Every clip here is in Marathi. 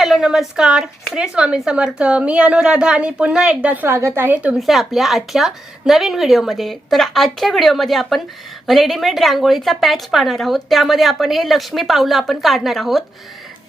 हॅलो नमस्कार. श्री स्वामी समर्थ. मी अनुराधा आणि पुन्हा एकदा स्वागत आहे तुमचे आपल्या आजच्या नवीन व्हिडिओमध्ये. तर आजच्या व्हिडिओमध्ये आपण रेडीमेड रांगोळीचा पॅच पाहणार आहोत. त्यामध्ये आपण हे लक्ष्मी पावलं आपण काढणार आहोत.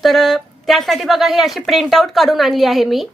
तर त्यासाठी बघा हे अशी प्रिंट आऊट काढून आणली आहे मी.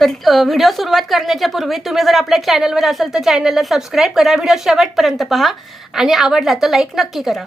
तर व्हिडिओ सुरुवात करण्याच्या पूर्वी तुम्ही जर आपल्या चॅनलवर असाल तर चॅनलला सबस्क्राईब करा. व्हिडिओ शेवटपर्यंत पहा आणि आवडला तर लाईक नक्की करा.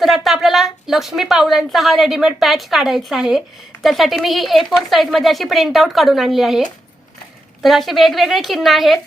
तर आता आपल्याला लक्ष्मी पावलांचा हा रेडीमेड पॅच काढायचा आहे. त्यासाठी मी ही ए फोर साईजमध्ये अशी प्रिंटआउट काढून आणली आहे. तर असे वेगवेगळे चिन्ह आहेत.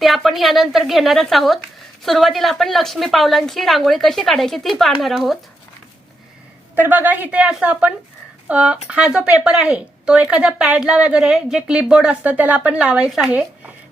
ते आपण ह्यानंतर घेणारच आहोत. सुरुवातीला आपण लक्ष्मी पावलांची रांगोळी कशी काढायची ती पाहणार आहोत. तर बघा इथे असं आपण हा जो पेपर आहे तो एखाद्या पॅडला वगैरे जे क्लिपबोर्ड असतं त्याला आपण लावायचं आहे.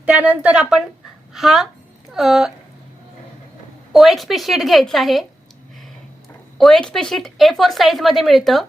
त्यानंतर आपण हा ओ एच पी शीट घ्यायचा आहे. O H P sheet A four साईजमध्ये मिळतं.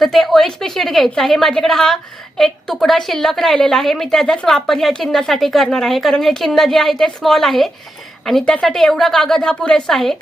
तर ते ओ एच पी शीट घ्यायचं आहे. माझ्याकडे हा एक तुकडा शिल्लक राहिलेला आहे. मी त्याचाच वापर ह्या चिन्हासाठी करणार आहे. कारण हे चिन्ह जे आहे ते स्मॉल आहे. आणि त्यासाठी एवढा कागद हा पुरेसा आहे.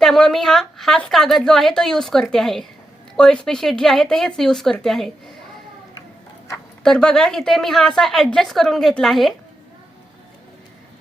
त्यामुळे मी हा हाच कागद जो आहे तो यूज करते आहे. ओ एच पी शीट जे आहे ते हेच यूज करते आहे. तर बघा इथे मी हा असा ॲडजस्ट करून घेतला आहे.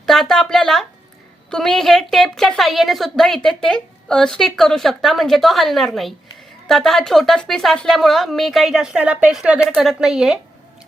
तर आता आपल्याला तुम्ही हे टेपच्या साह्याने सुद्धा इथे ते स्टिक करू शकता म्हणजे तो हलणार नाही. तर आता हा छोटाच पीस असल्यामुळं मी काही जास्त त्याला पेस्ट वगैरे करत नाहीये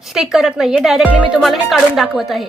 स्टिक करत नाहीये. डायरेक्टली मी तुम्हाला हे काढून दाखवत आहे.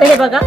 तर हे बघा.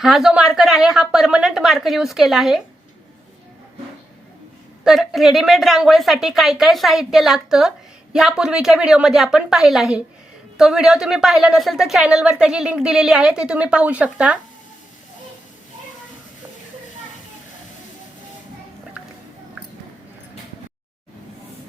हा जो मार्कर आहे हा परमनंट मार्कर यूज केला आहे. तर रेडीमेड रांगोळीसाठी काय काय साहित्य लागतं ह्यापूर्वीच्या व्हिडिओमध्ये आपण पाहिलं आहे. तो व्हिडिओ तुम्ही पाहिला नसेल तर चॅनलवर त्याची लिंक दिलेली आहे ते तुम्ही पाहू शकता.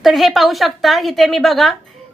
तर हे पाहू शकता इथे मी बघा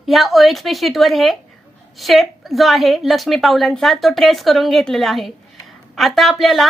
या ओ एच पी शीटवर हे शेप जो आहे लक्ष्मी पावलांचा तो ट्रेस करून घेतलेला आहे. आता आपल्याला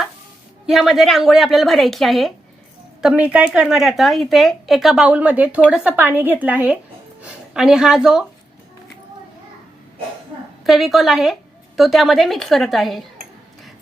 ह्यामध्ये रांगोळी आपल्याला भरायची आहे. तर मी काय करणार आहे आता? इथे एका बाउलमध्ये थोडंसं पाणी घेतलं आहे. आणि हा जो फेविकॉल आहे तो त्यामध्ये मिक्स करत आहे.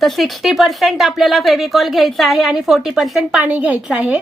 तर सिक्स्टी पर्सेंट आपल्याला फेविकॉल घ्यायचा आहे आणि फोर्टी पर्सेंट पाणी घ्यायचं आहे.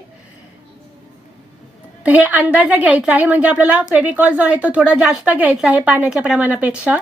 तर हे अंदाजे घ्यायचं आहे म्हणजे आपल्याला फेविकॉल जो आहे तो थोडा जास्त घ्यायचा आहे पाण्याच्या प्रमाणापेक्षा.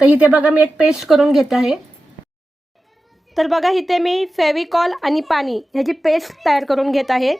तर इथे बघा मी एक पेस्ट करून घेत आहे. तर बघा इथे मी फेविकॉल आणि पाणी ह्याची पेस्ट तयार करून घेत आहे.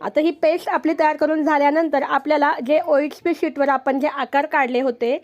आता ही पेस्ट आपली तयार करून झाल्यानंतर आपल्याला जे ओ एच पी शीटवर आपण जे आकार काढले होते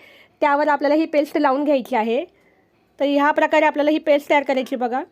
त्यावर आपल्याला ही पेस्ट लावून घ्यायची आहे. तर ह्या प्रकारे आपल्याला ही पेस्ट तयार करायची बघा.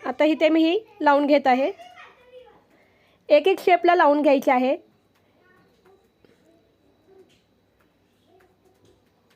आता इथे मी ही लावून घेत आहे. एक एक शेपला लावून घ्यायची आहे.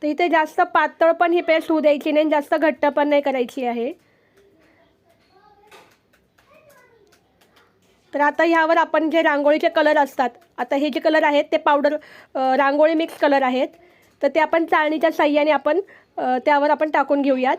तर इथे जास्त पातळ पण ही पेस्ट होऊ द्यायची नाही आणि जास्त घट्ट पण नाही करायची आहे. तर आता ह्यावर आपण जे रांगोळीचे कलर असतात आता हे जे कलर आहेत ते पावडर रांगोळी मिक्स कलर आहेत. तर ते आपण चाळणीच्या साह्याने आपण त्यावर आपण टाकून घेऊयात.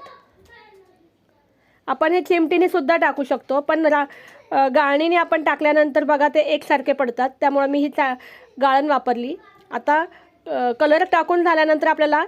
आपण हे चिमटीने सुद्धा टाकू शकतो पण रा गाळणीने आपण टाकल्यानंतर बघा ते एकसारखे पडतात त्यामुळे मी ही चा गाळण वापरली. आता कलर टाकून झाल्यानंतर आपल्याला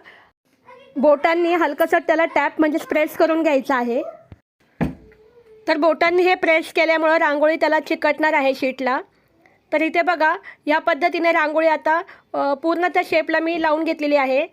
बोटांनी हलकंसं त्याला टॅप म्हणजे स्प्रेस करून घ्यायचं आहे. तर बोटांनी हे प्रेस केल्यामुळं रांगोळी त्याला चिकटणार आहे शीटला तर इथे बघा या पद्धतीने रांगोळी आता पूर्ण त्या शेपला मी लावून घेतलेली आहे.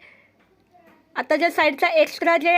आता जे साईडचा एक्स्ट्रा जे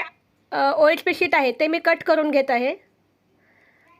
ओ एच पी शीट आहे ते मी कट करून घेत आहे.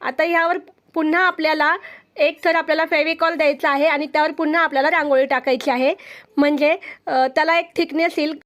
आता ह्यावर पुन्हा आपल्याला एक थर आपल्याला फेविकॉल द्यायचा आहे आणि त्यावर पुन्हा आपल्याला रांगोळी टाकायची आहे. म्हणजे त्याला एक थिकनेस येईल.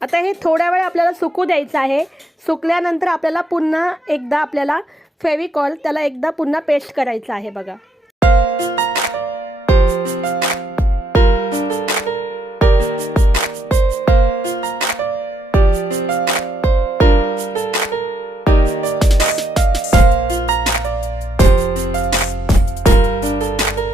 आता हे थोड्या वेळ आपल्याला सुकू द्यायचं आहे. सुकल्यानंतर आपल्याला पुन्हा एकदा आपल्याला फेविकॉल त्याला एकदा पुन्हा पेस्ट करायचं आहे बघा.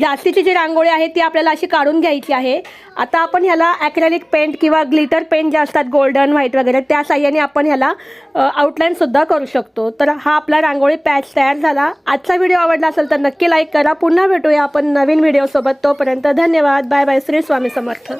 जास्तीची जी रांगोळी आहे ती आपल्याला अशी काढून घ्यायची आहे. आता आपण ह्याला ॲक्रेलिक पेंट किंवा ग्लिटर पेंट जे असतात गोल्डन व्हाईट वगैरे त्या साह्याने आपण ह्याला आउटलाईनसुद्धा करू शकतो. तर हा आपला रांगोळी पॅच तयार झाला. आजचा व्हिडिओ आवडला असेल तर नक्की लाईक करा. पुन्हा भेटूया आपण नवीन व्हिडिओसोबत तोपर्यंत धन्यवाद. Bye bye Shri Swami Samarth.